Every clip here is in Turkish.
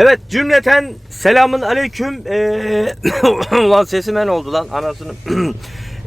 Evet cümleten selamın aleyküm. Ee, ulan sesim en oldu lan anasını.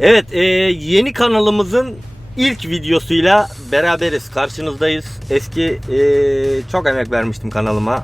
evet ee, yeni kanalımızın ilk videosuyla beraberiz. Karşınızdayız. Eski ee, çok emek vermiştim kanalıma.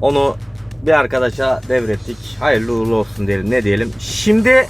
Onu bir arkadaşa devrettik. Hayırlı uğurlu olsun diyelim. Ne diyelim. Şimdi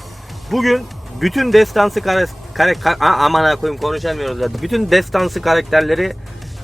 bugün bütün destansı kare, kare ka- Aa, aman koyayım konuşamıyoruz zaten. Bütün destansı karakterleri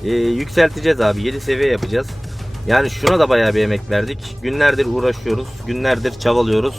ee, yükselteceğiz abi. 7 seviye yapacağız. Yani şuna da bayağı bir emek verdik. Günlerdir uğraşıyoruz. Günlerdir çabalıyoruz.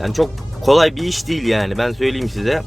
Yani çok kolay bir iş değil yani. Ben söyleyeyim size.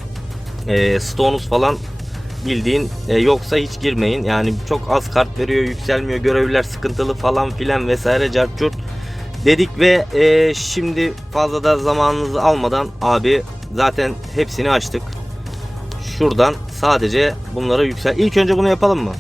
Ee, Stone'uz falan bildiğin e, yoksa hiç girmeyin. Yani çok az kart veriyor, yükselmiyor, görevler sıkıntılı falan filan vesaire cartçurt dedik ve e, şimdi fazla da zamanınızı almadan abi zaten hepsini açtık. Şuradan sadece bunları yüksel. İlk önce bunu yapalım mı?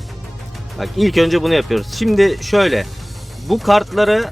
Bak ilk önce bunu yapıyoruz. Şimdi şöyle bu kartları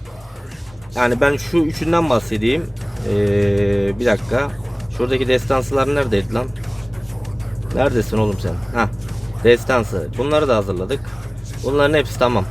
yani ben şu üçünden bahsedeyim. Ee, bir dakika. Şuradaki destansılar neredeydi lan? Neredesin oğlum sen? Ha, destansı. Bunları da hazırladık. Bunların hepsi tamam.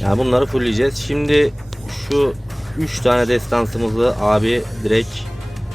Yani bunları fullleyeceğiz. Şimdi şu 3 tane destansımızı abi direkt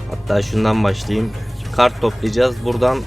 hatta şundan başlayayım. Kart toplayacağız. Buradan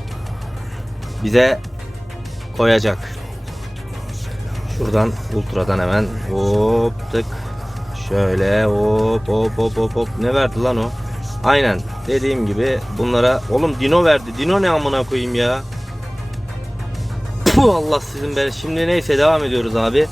bize koyacak. Şuradan ultradan hemen hop tık. Şöyle hop hop hop hop hop. Ne verdi lan o? Aynen dediğim gibi bunlara oğlum dino verdi. Dino ne amına koyayım ya? Puh Allah sizin be. Şimdi neyse devam ediyoruz abi.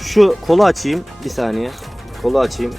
Şu kolu açayım bir saniye. Kolu açayım.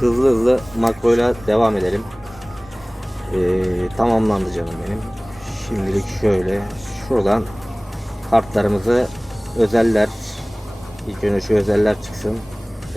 Hızlı hızlı makroyla devam edelim. Ee, tamamlandı canım benim. Şimdilik şöyle şuradan kartlarımızı özeller ilk önce şu özeller çıksın.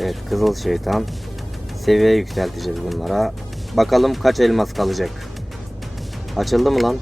Evet kızıl şeytan. Seviye yükselteceğiz bunlara. Bakalım kaç elmas kalacak. Açıldı mı lan?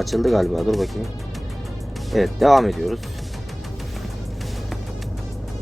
Açıldı galiba. Dur bakayım. Evet devam ediyoruz.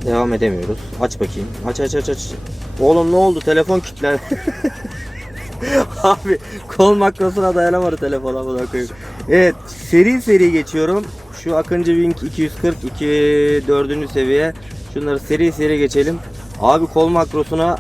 Devam edemiyoruz. Aç bakayım. Aç aç aç aç. Oğlum ne oldu? Telefon kilitlendi. Abi kol makrosuna dayanamadı telefona buna koyayım. Evet seri seri geçiyorum. Şu Akıncı Wing 242 4. seviye. Şunları seri seri geçelim. Abi kol makrosuna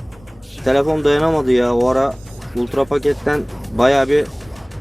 telefon dayanamadı ya. O ara ultra paketten baya bir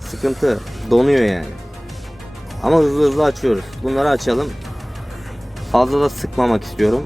sıkıntı. Donuyor yani. Ama hızlı hızlı açıyoruz. Bunları açalım. Fazla da sıkmamak istiyorum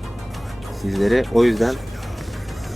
sizleri. O yüzden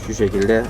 şu şekilde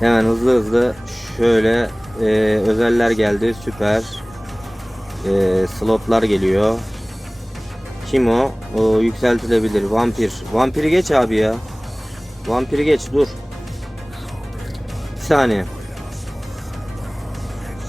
hemen hızlı hızlı şöyle e, özeller geldi. Süper. E, slotlar geliyor. Kim o? O yükseltilebilir. Vampir. Vampiri geç abi ya. Vampiri geç dur. Bir saniye.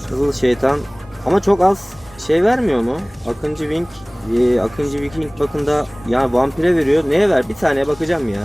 Kızıl şeytan. Ama çok az şey vermiyor mu? Akıncı Wing. Ee, Akıncı Viking bakında ya vampire veriyor. Neye ver? Bir saniye bakacağım ya.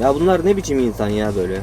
Ya bunlar ne biçim insan ya böyle.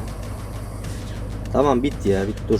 Tamam bitti ya bit dur.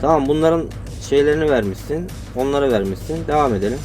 Tamam bunların şeylerini vermişsin. Onlara vermişsin. Devam edelim.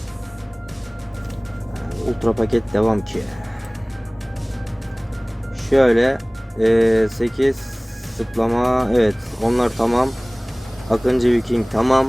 Ultra paket devam ki. Şöyle e, 8 sıklama evet onlar tamam. Akıncı Viking tamam.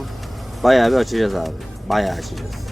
Bayağı bir açacağız abi. Bayağı açacağız.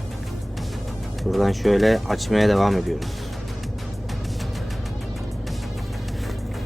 Buradan şöyle açmaya devam ediyoruz.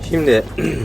Şimdi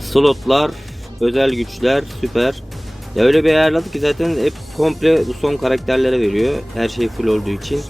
slotlar, özel güçler süper. Ya öyle bir ayarladık ki zaten hep komple bu son karakterlere veriyor. Her şey full olduğu için.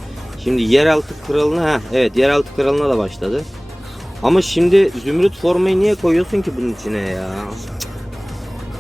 Şimdi yeraltı kralına ha evet yeraltı kralına da başladı. Ama şimdi zümrüt formayı niye koyuyorsun ki bunun içine ya?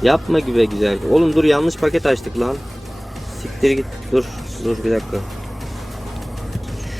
Yapma gibi güzel. Oğlum dur yanlış paket açtık lan. Siktir git. Dur. Dur bir dakika.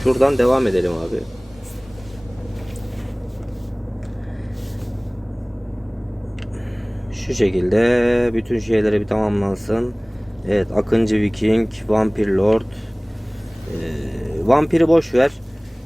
Şuradan devam edelim abi. Şu şekilde bütün şeyleri bir tamamlansın. Evet Akıncı Viking, Vampir Lord. Ee, vampiri boş ver.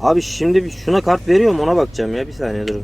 Abi şimdi bir şuna kart veriyor mu ona bakacağım ya. Bir saniye durun.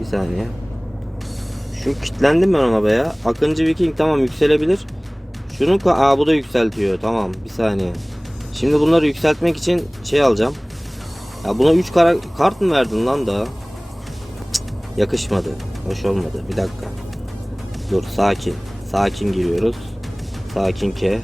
Bir saniye. Şu kilitlendim ben ona be ya. Akıncı Viking tamam yükselebilir. Şunu ka- Aa, bu da yükseltiyor. Tamam bir saniye. Şimdi bunları yükseltmek için şey alacağım. Ya buna 3 kart mı verdin lan daha? Cık, yakışmadı. Hoş olmadı. Bir dakika. Dur sakin. Sakin giriyoruz. Sakin ke.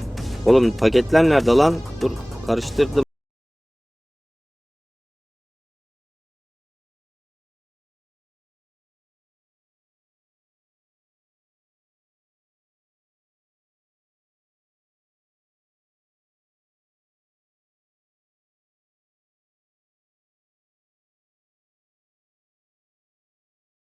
Oğlum paketler nerede lan? Dur karıştırdım.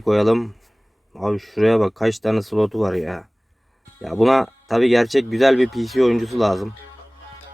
Koyalım. Abi şuraya bak kaç tane slotu var ya. Ya buna tabi gerçek güzel bir PC oyuncusu lazım.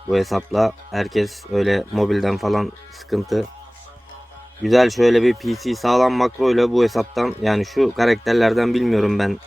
Bu hesapla herkes öyle mobilden falan sıkıntı. Güzel şöyle bir PC sağlam makro ile bu hesaptan yani şu karakterlerden bilmiyorum ben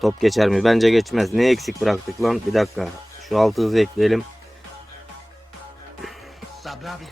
top geçer mi? Bence geçmez. Ne eksik bıraktık lan? Bir dakika. Şu altı hızı ekleyelim.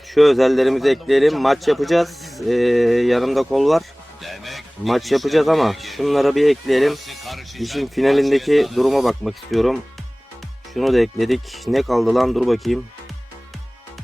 Şu özellerimizi ekleyelim. Maç yapacağız. Ee, yanımda kol var. Maç yapacağız ama şunlara bir ekleyelim. İşin finalindeki duruma bakmak istiyorum. Şunu da ekledik. Ne kaldı lan? Dur bakayım.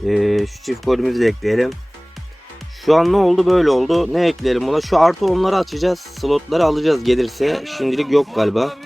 Ee, şu çift golümüzü de ekleyelim. Şu an ne oldu? Böyle oldu. Ne ekleyelim buna? Şu artı onları açacağız. Slotları alacağız gelirse. Şimdilik yok galiba.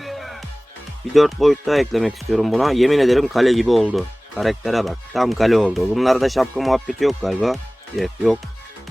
Bir 4 boyut daha eklemek istiyorum buna. Yemin ederim kale gibi oldu. Karaktere bak. Tam kale oldu. Bunlarda şapka muhabbeti yok galiba. Evet yok.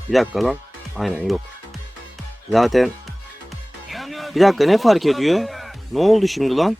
Bir dakika lan. Aynen yok. Zaten bir dakika ne fark ediyor? Ne oldu şimdi lan?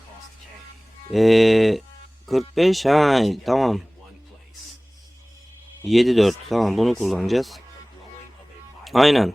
Ee, 45 ha tamam. 7-4 tamam bunu kullanacağız. Aynen.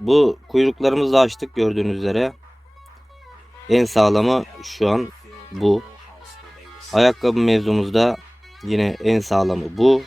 Bu kuyruklarımızı da açtık gördüğünüz üzere. En sağlamı şu an bu. Ayakkabı mevzumuzda yine en sağlamı bu.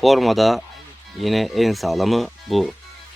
Formada yine en sağlamı bu.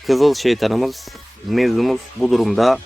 Kızıl şeytanımız mevzumuz bu durumda.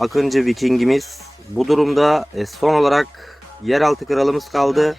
Akıncı Vikingimiz bu durumda. E, son olarak yeraltı kralımız kaldı.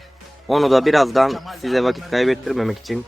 Onu da birazdan size vakit kaybettirmemek için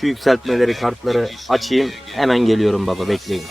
şu yükseltmeleri kartları açayım. Hemen geliyorum baba bekleyin.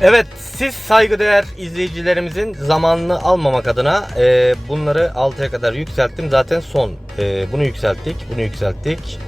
Evet siz saygıdeğer izleyicilerimizin zamanını almamak adına e, bunları 6'ya kadar yükselttim. Zaten son e, bunu yükselttik bunu yükselttik.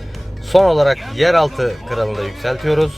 Son olarak yeraltı kralını da yükseltiyoruz.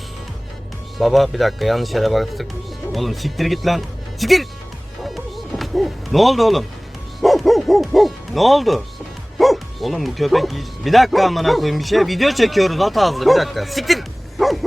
Baba bir dakika yanlış yere baktık. Oğlum siktir git lan. Siktir. Ne oldu oğlum? Ne oldu? Oğlum bu köpek Bir dakika amına koyayım bir şey. Video çekiyoruz at ağzı bir dakika. Siktir.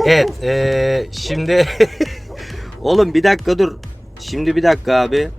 Evet eee şimdi Oğlum bir dakika dur. Şimdi bir dakika abi.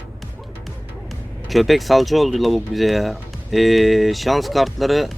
Köpek salça oldu lavuk bize ya. Ee, şans kartları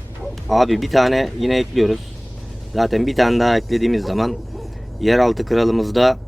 abi bir tane yine ekliyoruz. Zaten bir tane daha eklediğimiz zaman yeraltı kralımızda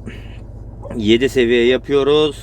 7 seviye yapıyoruz.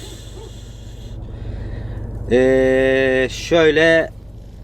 Ee, şöyle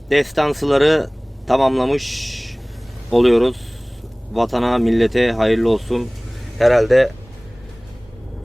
destansıları tamamlamış oluyoruz. Vatana, millete hayırlı olsun. Herhalde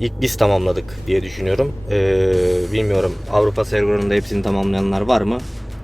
İlk biz tamamladık diye düşünüyorum. Ee, bilmiyorum Avrupa serverında hepsini tamamlayanlar var mı?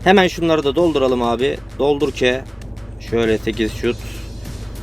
Hemen şunları da dolduralım abi. Doldur ki şöyle 8 şut.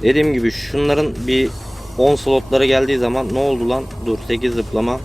Dediğim gibi şunların bir 10 slotları geldiği zaman ne oldu lan? Dur 8 zıplama.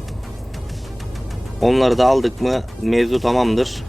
Onları da aldık mı mevzu tamamdır.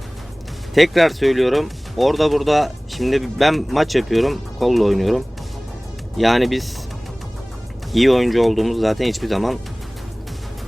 Tekrar söylüyorum. Orada burada şimdi ben maç yapıyorum. Kolla oynuyorum. Yani biz iyi oyuncu olduğumuz zaten hiçbir zaman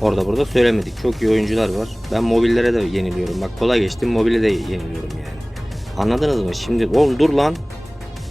Orada burada söylemedik. Çok iyi oyuncular var. Ben mobillere de yeniliyorum. Bak kolay geçtim mobile de yeniliyorum yani. Anladınız mı? Şimdi oğlum dur lan.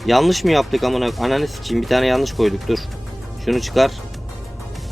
Yanlış mı yaptık amına ananı sikeyim bir tane yanlış koyduk dur. Şunu çıkar.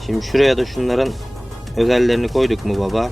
Şimdi şuraya da şunların özellerini koyduk mu baba?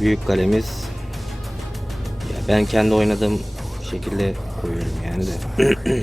Büyük kalemiz. Ya ben kendi oynadığım şekilde koyuyorum yani de.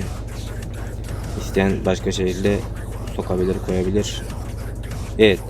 İsteyen başka şekilde sokabilir koyabilir. Evet.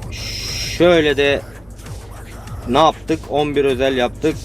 Şöyle de ne yaptık? 11 özel yaptık.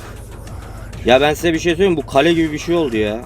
Ya ben size bir şey söyleyeyim bu kale gibi bir şey oldu ya.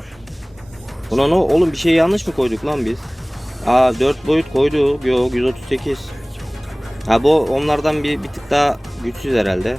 Buna ne oğlum bir şey yanlış mı koyduk lan biz? Aa 4 boyut koydu. Yok 138. Ha bu onlardan bir, bir tık daha güçsüz herhalde.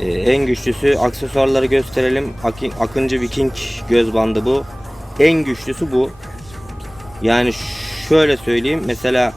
Ee, en güçlüsü aksesuarları gösterelim. Akın, Akıncı Viking göz bandı bu. En güçlüsü bu. Yani şöyle söyleyeyim. Mesela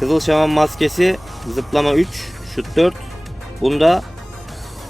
Kızıl şaman maskesi zıplama 3, şut 4. Bunda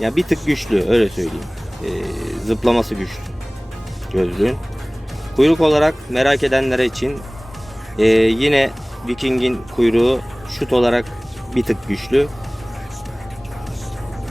ya bir tık güçlü öyle söyleyeyim. Ee, zıplaması güçlü gözlüğün. Kuyruk olarak merak edenlere için ee, yine Viking'in kuyruğu şut olarak bir tık güçlü.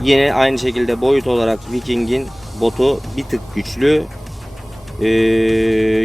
Yine aynı şekilde boyut olarak Viking'in botu bir tık güçlü. Ee,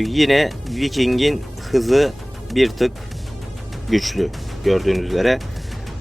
yine Viking'in hızı bir tık güçlü gördüğünüz üzere.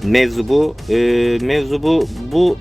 Mevzu bu. Ee, mevzu bu. Bu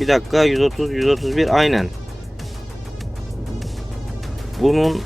bir dakika 130 131 aynen. Bunun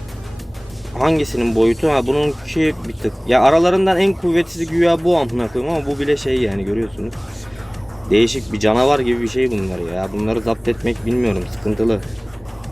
hangisinin boyutu? Ha bununki bir tık. Ya aralarından en kuvvetlisi güya bu amına koyayım ama bu bile şey yani görüyorsunuz. Değişik bir canavar gibi bir şey bunlar ya. Bunları zapt etmek bilmiyorum sıkıntılı.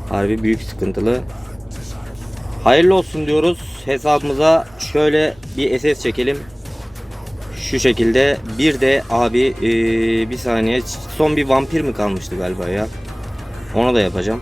Harbi büyük sıkıntılı. Hayırlı olsun diyoruz. Hesabımıza şöyle bir SS çekelim. Şu şekilde. Bir de abi eee, bir saniye son bir vampir mi kalmıştı galiba ya. Onu da yapacağım.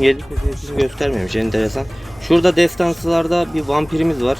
Yedi seviyesini göstermemiş enteresan. Şurada destansılarda bir vampirimiz var.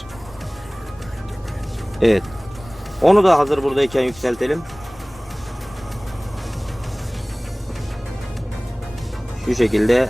Evet. Onu da hazır buradayken yükseltelim. Şu şekilde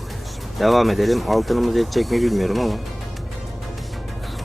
devam edelim. Altınımız yetecek mi bilmiyorum ama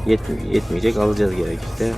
yetmi- yetmeyecek alacağız gerekirse.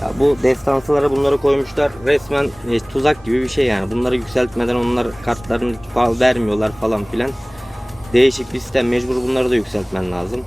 Ya bu destansılara bunları koymuşlar. Resmen e, tuzak gibi bir şey yani. Bunları yükseltmeden onlar kartlarını vermiyorlar falan filan. Değişik bir sistem. Mecbur bunları da yükseltmen lazım.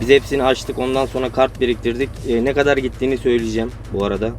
Biz hepsini açtık. Ondan sonra kart biriktirdik. E, ne kadar gittiğini söyleyeceğim bu arada.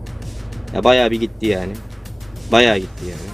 Ya bayağı bir gitti yani. Bayağı gitti yani.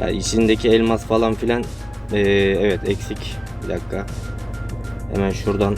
Ya içindeki elmas falan filan e, evet eksik. Bir dakika. Hemen şuradan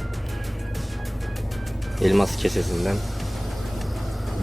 elmas kesesinden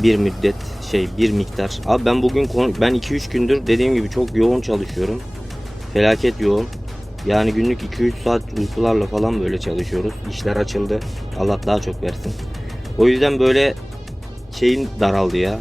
bir müddet şey bir miktar. Abi ben bugün ben 2-3 gündür dediğim gibi çok yoğun çalışıyorum. Felaket yoğun. Yani günlük 2-3 saat uykularla falan böyle çalışıyoruz. İşler açıldı. Allah daha çok versin. O yüzden böyle şeyin daraldı ya.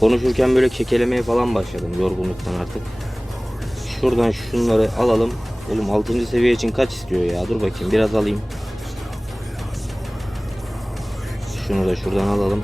Konuşurken böyle kekelemeye falan başladım yorgunluktan artık. Şuradan şunları alalım. Oğlum 6. seviye için kaç istiyor ya? Dur bakayım biraz alayım. Şunu da şuradan alalım.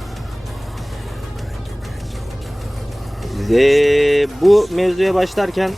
Ve bu mevzuya başlarken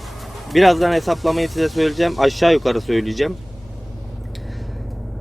birazdan hesaplamayı size söyleyeceğim. Aşağı yukarı söyleyeceğim.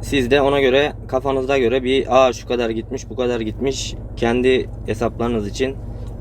Siz de ona göre kafanızda göre bir aa şu kadar gitmiş bu kadar gitmiş kendi hesaplarınız için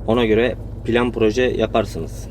ona göre plan proje yaparsınız.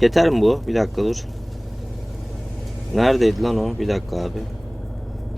Yeter mi bu? Bir dakika dur. Neredeydi lan o? Bir dakika abi.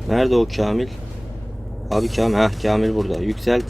Nerede o Kamil? Abi Kamil, heh, Kamil burada. Yükselt.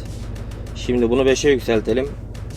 Şimdi bunu 5'e yükseltelim.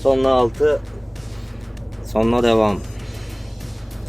Sonra 6. Sonra devam.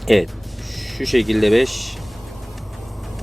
Evet. Şu şekilde 5.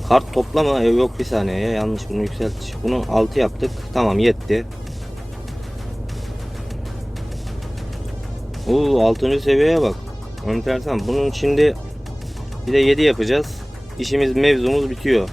Kart toplama e, yok bir saniye ya yanlış bunu yükselt. Bunu 6 yaptık. Tamam yetti. Oo 6. seviyeye bak. Enteresan. Bunun şimdi bir de 7 yapacağız. İşimiz mevzumuz bitiyor.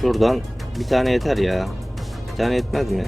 Şuradan bir tane yeter ya. Bir tane yetmez mi?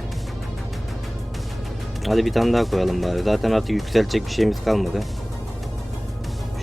Hadi bir tane daha koyalım bari. Zaten artık yükseltecek bir şeyimiz kalmadı.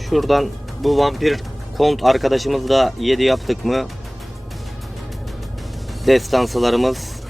Şuradan bu vampir kont arkadaşımız da 7 yaptık mı? Destansılarımız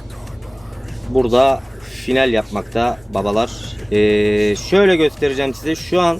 burada final yapmakta babalar. Ee, şöyle göstereceğim size. Şu an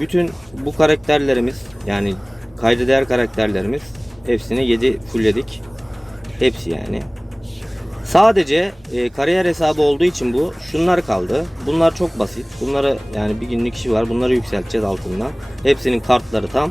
bütün bu karakterlerimiz yani kayda değer karakterlerimiz hepsini 7 fullledik. Hepsi yani. Sadece e, kariyer hesabı olduğu için bu şunlar kaldı. Bunlar çok basit. Bunları yani bir günlük işi var. Bunları yükselteceğiz altından. Hepsinin kartları tam.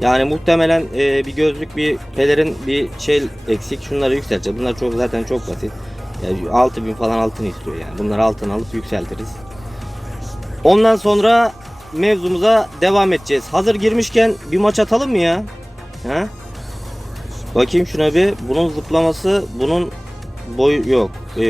Yani muhtemelen e, bir gözlük, bir pelerin, bir şey eksik. Şunları yükselteceğiz. Bunlar çok zaten çok basit. Yani 6000 falan altın istiyor yani. Bunları altın alıp yükseltiriz. Ondan sonra mevzumuza devam edeceğiz. Hazır girmişken bir maç atalım mı ya? Ha? Bakayım şuna bir. Bunun zıplaması, bunun boyu yok. Ee,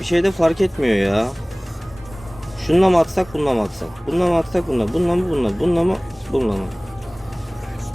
bir şey de fark etmiyor ya. Şununla mı atsak, bununla mı atsak? Bununla mı atsak, bununla? Bununla mı, bununla? Bununla mı, bununla mı?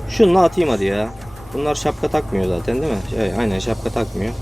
Şununla atayım hadi ya. Bunlar şapka takmıyor zaten değil mi? Şey, aynen şapka takmıyor.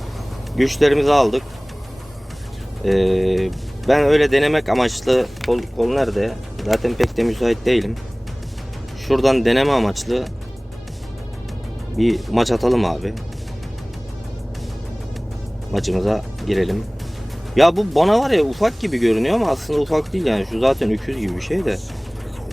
Güçlerimizi aldık. Ee, ben öyle denemek amaçlı kol, kol nerede? Zaten pek de müsait değilim. Şuradan deneme amaçlı bir maç atalım abi. Maçımıza girelim. Ya bu bana var ya ufak gibi görünüyor ama aslında ufak değil yani. Şu zaten öküz gibi bir şey de.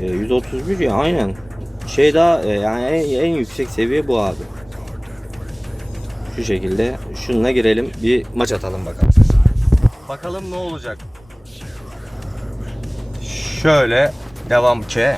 Ee, 131 ya aynen. Şey daha e, yani en, en yüksek seviye bu abi. Şu şekilde şununla girelim bir maç atalım bakalım. Bakalım ne olacak. Şöyle devam ki.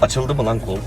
Açıldı mı lan kol?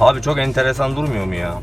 Abi çok enteresan durmuyor mu ya?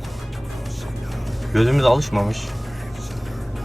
Gözümüz alışmamış.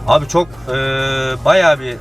Abi çok e, bayağı bir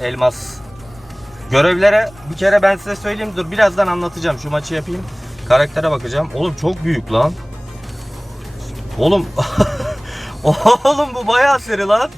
elmas. Görevlere bir kere ben size söyleyeyim. Dur birazdan anlatacağım. Şu maçı yapayım. Karaktere bakacağım. Oğlum çok büyük lan. Oğlum. Oğlum bu bayağı seri lan.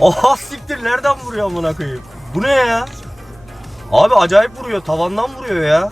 Oha siktir nereden vuruyor amına koyayım? Bu ne ya? Abi acayip vuruyor. Tavandan vuruyor ya.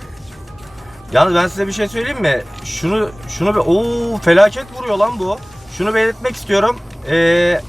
Yalnız ben size bir şey söyleyeyim mi? Şunu şunu bir ooo felaket vuruyor lan bu. Şunu belirtmek istiyorum. Ee,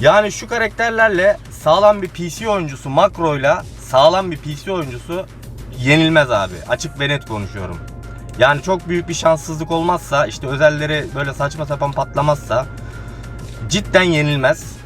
yani şu karakterlerle sağlam bir PC oyuncusu makroyla sağlam bir PC oyuncusu yenilmez abi. Açık ve net konuşuyorum. Yani çok büyük bir şanssızlık olmazsa işte özelleri böyle saçma sapan patlamazsa cidden yenilmez.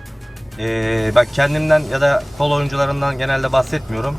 Ee, bak kendimden ya da kol oyuncularından genelde bahsetmiyorum.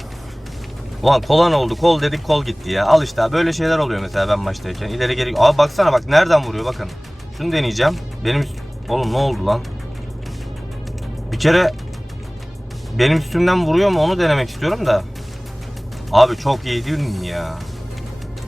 Ulan kolan oldu kol dedik kol gitti ya. Al işte böyle şeyler oluyor mesela ben maçtayken. İleri geri. Abi baksana bak nereden vuruyor bakın. Şunu deneyeceğim. Benim oğlum ne oldu lan? Bir kere benim üstümden vuruyor mu onu denemek istiyorum da. Abi çok iyi değil mi ya?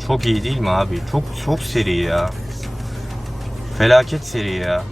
Çok iyi değil mi abi? Çok çok seri ya. Felaket seri ya.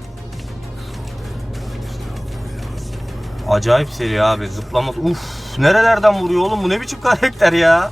Acayip seri abi. Zıplama. Uf, nerelerden vuruyor oğlum? Bu ne biçim karakter ya?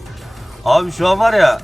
Abi şu an var ya.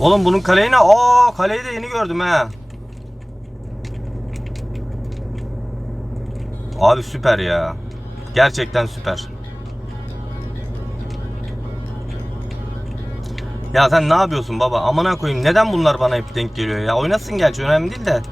Oğlum bunun kaleyi ne? Aa, kaleyi de yeni gördüm ha. Abi süper ya. Gerçekten süper. Ya sen ne yapıyorsun baba? Amına koyayım. Neden bunlar bana hep denk geliyor ya? Oynasın gerçi önemli değil de.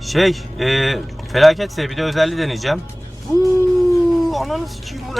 Şey, e, felaket bir de özelliği deneyeceğim. Uuu, ananı sikeyim bu?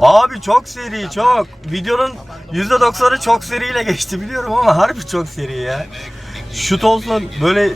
Abi çok seri çok. Videonun %90'ı çok seriyle geçti biliyorum ama harbi çok seri ya. Şut olsun böyle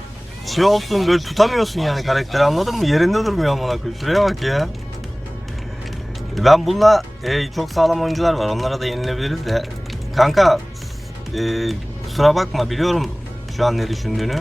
şey olsun böyle tutamıyorsun yani karakteri anladın mı? Yerinde durmuyor amına koyayım. Şuraya bak ya. Ben bununla e, çok sağlam oyuncular var. Onlara da yenilebiliriz de. Kanka e, kusura bakma biliyorum şu an ne düşündüğünü.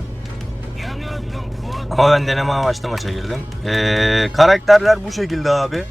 Ama ben deneme amaçlı maça girdim. E, karakterler bu şekilde abi.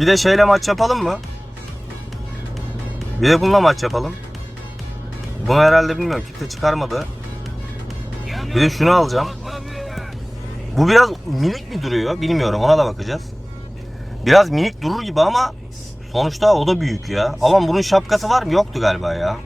Bir de şeyle maç yapalım mı? Bir de bununla maç yapalım. Bunu herhalde bilmiyorum kimse çıkarmadı. Bir de şunu alacağım. Bu biraz minik mi duruyor bilmiyorum ona da bakacağız. Biraz minik durur gibi ama sonuçta o da büyük ya. Ama bunun şapkası var mı? Yoktu galiba ya.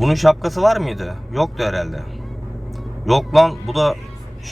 Bunun şapkası var mıydı? Yoktu herhalde. Yok lan bu da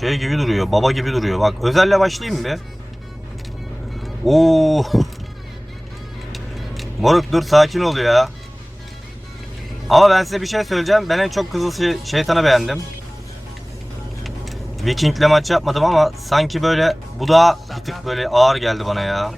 şey gibi duruyor. Baba gibi duruyor. Bak özelle başlayayım mı? Oo. Moruk dur sakin ol ya. Ama ben size bir şey söyleyeceğim. Ben en çok Kızıl şey, Şeytan'ı beğendim. Viking'le maç yapmadım ama sanki böyle bu da bir tık böyle ağır geldi bana ya.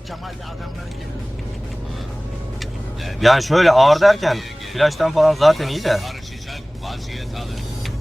Yani şöyle ağır derken flash'tan falan zaten iyi de.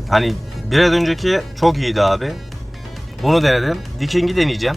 Hani biraz önceki çok iyiydi abi. Bunu denedim. Viking'i deneyeceğim.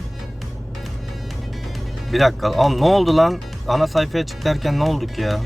Bir dakika. Aa, ne oldu lan? Ana sayfaya çık derken ne olduk ya?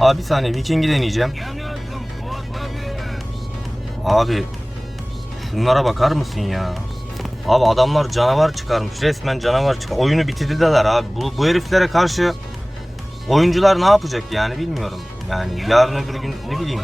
Abi bir saniye Viking'i deneyeceğim. Abi şunlara bakar mısın ya? Abi adamlar canavar çıkarmış. Resmen canavar çıkar. Oyunu bitirdiler abi. Bu, bu heriflere karşı oyuncular ne yapacak yani bilmiyorum. Yani yarın öbür gün ne bileyim.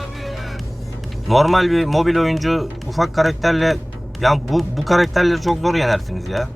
Normal bir mobil oyuncu ufak karakterle yani bu bu karakterleri çok zor yenersiniz ya.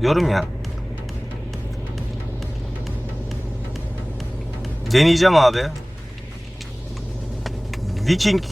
Diyorum ya. Deneyeceğim abi. Viking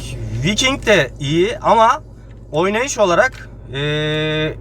Viking de iyi ama oynayış olarak eee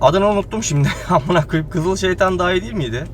adını unuttum şimdi. Amına koyup Kızıl Şeytan daha iyi değil miydi?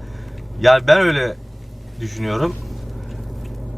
Yani ben öyle düşünüyorum.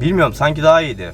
Bilmiyorum sanki daha iyiydi.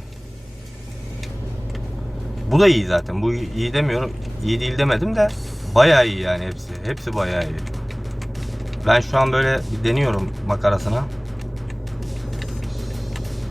Bu da iyi zaten. Bu iyi demiyorum. İyi değil demedim de bayağı iyi yani hepsi. Hepsi bayağı iyi. Ben şu an böyle deniyorum makarasına.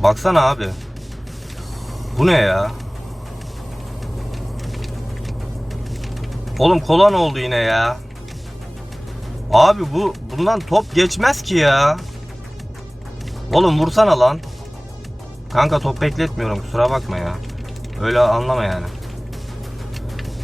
Baksana abi. Bu ne ya? Oğlum kolan oldu yine ya. Abi bu bundan top geçmez ki ya. Oğlum vursana lan. Kanka top bekletmiyorum kusura bakma ya. Öyle anlama yani.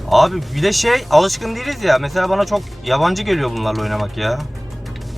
Abi bir de şey alışkın değiliz ya. Mesela bana çok yabancı geliyor bunlarla oynamak ya.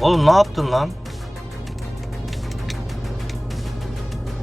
Oğlum ne yaptın lan?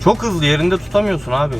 Çok hızlı yerinde tutamıyorsun abi.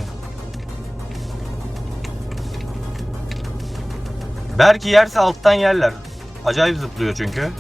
Belki yerse alttan yerler. Acayip zıplıyor çünkü.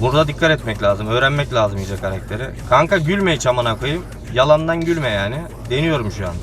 Burada dikkat etmek lazım. Öğrenmek lazım iyice karakteri. Kanka gülme hiç amına koyayım. Yalandan gülme yani. Deniyorum şu an.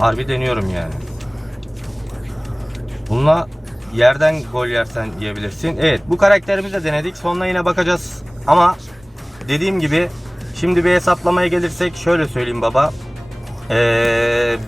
Harbi deniyorum yani. Bununla yerden gol yersen yiyebilirsin. Evet bu karakterimizi de denedik. Sonra yine bakacağız. Ama dediğim gibi şimdi bir hesaplamaya gelirsek şöyle söyleyeyim baba. Ee,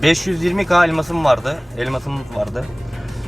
520k elmasım vardı. Elmasımız vardı.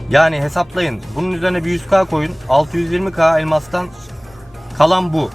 Yani hesaplayın. Bunun üzerine bir 100k koyun. 620k elmastan kalan bu.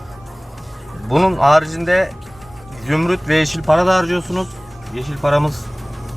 Bunun haricinde zümrüt ve yeşil para da harcıyorsunuz. Yeşil paramız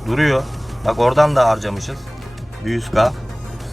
duruyor. Bak oradan da harcamışız. Bir 100k.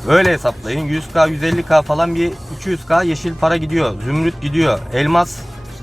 Öyle hesaplayın. 100k, 150k falan bir 200k yeşil para gidiyor. Zümrüt gidiyor. Elmas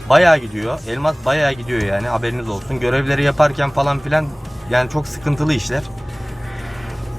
bayağı gidiyor. Elmas bayağı gidiyor yani haberiniz olsun. Görevleri yaparken falan filan yani çok sıkıntılı işler.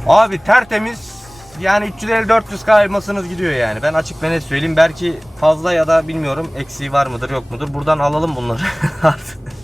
Abi tertemiz yani 350-400k elmasınız gidiyor yani. Ben açık ve söyleyeyim. Belki fazla ya da bilmiyorum eksiği var mıdır yok mudur. Buradan alalım bunları.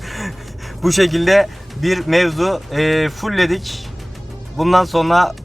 Bu şekilde bir mevzu e, fullledik. Bundan sonra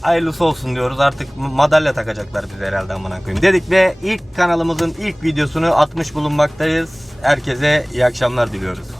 hayırlısı olsun diyoruz. Artık madalya takacaklar bize herhalde amına koyayım. Dedik ve ilk kanalımızın ilk videosunu atmış bulunmaktayız. Herkese iyi akşamlar diliyoruz.